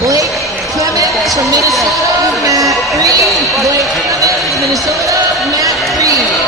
Blake Clement from Minnesota, mat Green. Blake Clemens, Minnesota, mat Green.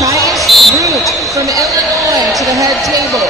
Caius Root from Illinois to the head table.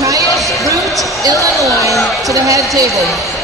Caius Root, Illinois to the head table.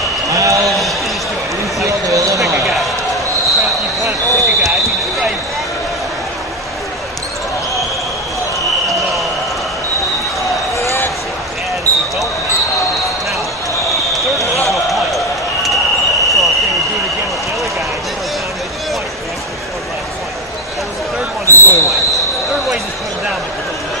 One is no point. Third one you just put him down, but you don't win.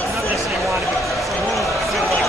I'm not just saying you want to be. So who feel like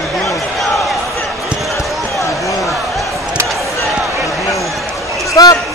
you do? You do. Stop!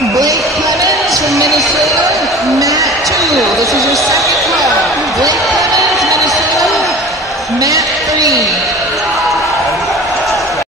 Blake Clemens from Minnesota, mat two. This is your second call. Blake Clemens, Minnesota, mat three.